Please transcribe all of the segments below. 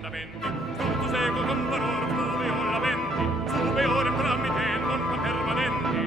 lamenti tutto seco con valor fluvio lamenti sube ore tramite non con permanenti.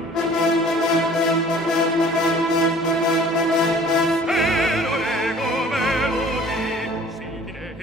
Ero ego melodi si dire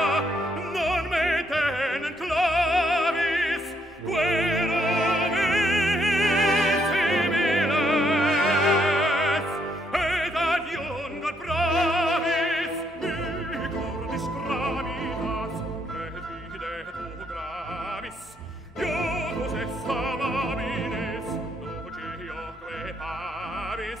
pavis,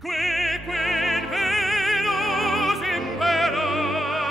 qui quid Venus imperat,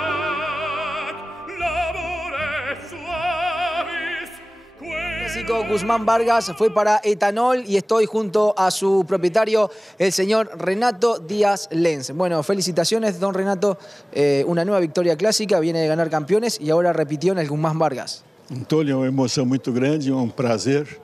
labore suavis, Clásico Guzmán Vargas fue para Etanol y estoy junto a su propietario, el señor Renato Díaz Lenz. Bueno, felicitaciones, don Renato. Eh, una nueva victoria clásica, viene de ganar campeones y ahora repitió en el Guzmán Vargas. Antônio, é uma emoção muito grande, um prazer.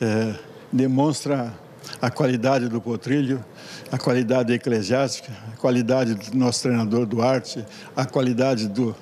É, demonstra a qualidade do Potrilho, a qualidade eclesiástica, a qualidade do nosso treinador Duarte, a qualidade do,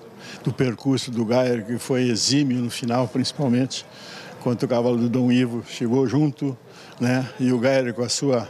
do percurso do Gayer, que foi exímio no final, principalmente, quando o cavalo do Dom Ivo chegou junto, né? e o Gayer, com a sua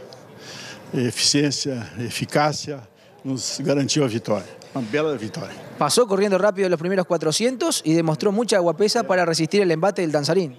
eficiência, eficácia, nos garantiu a vitória. Uma bela vitória. Pasó corriendo rápido los primeros 400 y demostró mucha guapesa para resistir el embate del danzarín.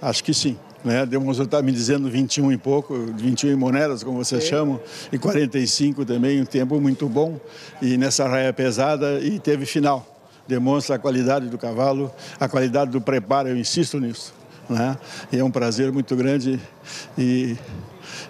Acho que sim. Né? Demonstrou, está me dizendo 21 e pouco, 21 em monedas, como vocês chamam, e 45 também, um tempo muito bom. E nessa raia pesada, e teve final. Demonstra a qualidade do cavalo, a qualidade do preparo, eu insisto nisso. Né? E é um prazer muito grande e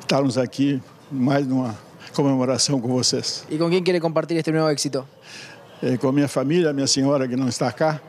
estarmos aqui mais numa comemoração com vocês. ¿Y con quién quiere compartir este nuevo éxito? Eh, com a minha família, a minha senhora que não está cá,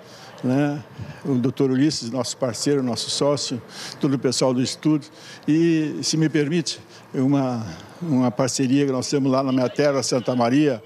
né? o doutor Ulisses, nosso parceiro, nosso sócio, todo o pessoal do estudo. E, se me permite, uma, uma parceria que nós temos lá na minha terra, Santa Maria,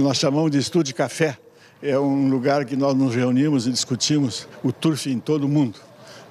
nós chamamos de Estúdio Café. É um lugar que nós nos reunimos e discutimos o turf em todo o mundo.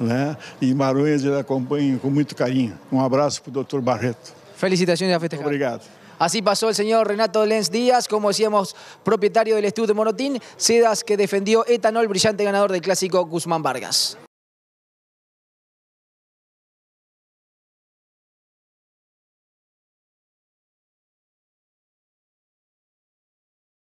Né? E Maronhas ele acompanha com muito carinho. Um abraço para o doutor Barreto. A festejar. Obrigado. Así pasó el señor Renato Lenz Díaz, como decíamos, propietario del estudio de Monotín, Sedas que defendió Etanol, brillante ganador del clásico Guzmán Vargas.